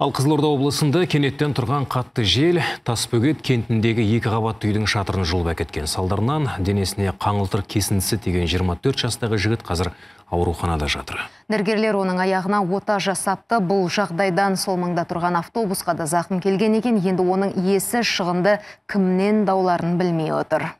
Ал Қызылорда облысында кенеттен тұрған қатты жел Тасбөгет кентіндегі екі қабатты үйдің шатырын жұлып әкеткен. Салдарынан денесіне қаңылтыр кесіндісі теген 24 жастағы жігіт қазір ауруханада жатыр. Дәрігерлер оның аяғына ота жасапты. Бұл жағдайдан сол маңда тұрған автобусқа да зақым келген екен. Енді оның иесі шығынды кімнен дауларын білмей отыр.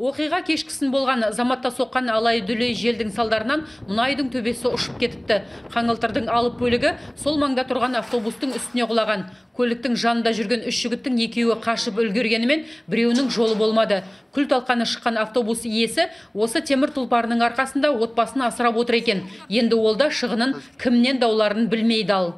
Оқиға кешкісін болған заматта соққан алай дүлей желдің салдарынан мұнайдың төбесі ұшып кетіпті. Қаңылтырдың алып бөлігі сол маңда тұрған автобустың үстіне құлаған. Көліктің жанында жүрген үш жігіттің екеуі қашып үлгергенімен біреуінің жолы болмады. Күл талқаны шыққан автобус иесі осы темір тұлпарының арқасында отбасын асырап отыр екен. Енді ол да шығынын кімнен дауларын білмейді ал.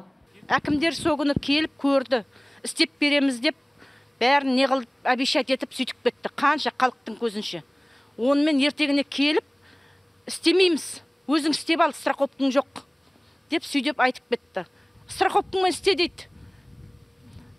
Әкімдер сол күні келіп көрді. Істеп береміз деп бәрін не қылып обещать етіп сөйтіп кетті. Қанша халықтың көзінше. Онымен ертеңіне келіп істемейміз. Өзің істеп ал страховкаң жоқ деп сөйтіп айтып кетті. Страховкаңмен істе дейді.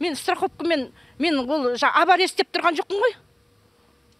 Мен страховкамен мен ол авария істеп тұрған жоқпын ғой.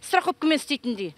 Страховкамен істейтіндей.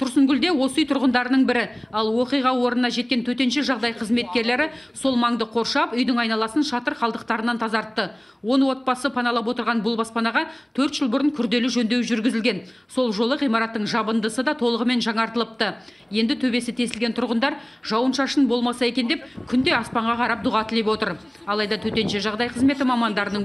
Тұрсынгүлде осы үй тұрғындарының бірі. Ал оқиға орнына жеткен төтенше жағдай қызметкерлері сол маңды қоршап үйдің айналасын шатыр қалдықтарынан тазартты. Он отбасы паналап отырған бұл баспанаға төрт жыл бұрын күрделі жөндеу жүргізілген. Сол жолы ғимараттың жабындысы да толығымен жаңартылыпты. Енді төбесі тесілген тұрғындар жауын шашын болмаса екен деп күнде аспанға қарап дұға тілеп отыр. Алайда төтенше жағдай қызметі мамандарының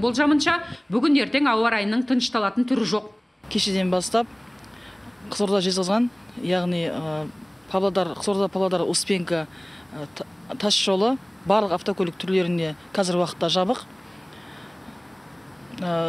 болжамынша бүгін ертең ауа райының тынышталатын түрі жоқ. Кешеден бастап қызылорда жезқазған яғни павлодар қызылорда павлодар успенка тас жолы барлық автокөлік түрлеріне қазір уақытта жабық.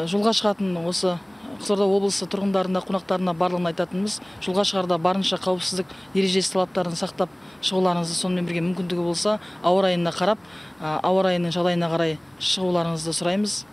Жолға шығатын осы қызылорда облысы тұрғындарына қонақтарына барлығына айтатынымыз жолға шығарда барынша қауіпсіздік ережесі талаптарын сақтап шығуларыңызды сонымен бірге мүмкіндігі болса ауа райына қарап ауа райының жағдайына қарай шығуларыңызды сұраймыз.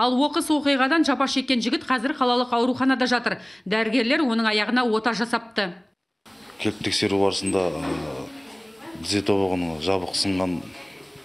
Ал оқыс оқиғадан жапа шеккен жігіт қазір қалалық ауруханада жатыр. Дәрігерлер оның аяғына ота жасапты. Келіп тексеру барысында тізе тобығының жабық сынған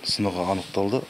сынығы анықталды.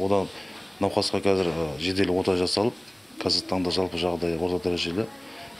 Одан науқасқа қазір жедел ота жасалып, қазіргі таңда жалпы жағдайы орта дәрежелі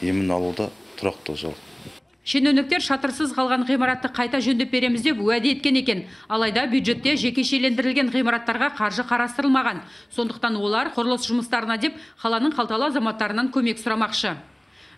емін алуда тұрақты жалпы шенеуніктер шатырсыз қалған ғимаратты қайта жөндеп береміз деп уәде еткен екен. Алайда бюджетте жекешелендірілген ғимараттарға қаржы қарастырылмаған. Сондықтан олар құрылыс жұмыстарына деп қаланың қалталы азаматтарынан көмек сұрамақшы.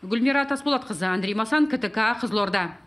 Гүлмира тасболатқызы андрей масан ктк қызылорда.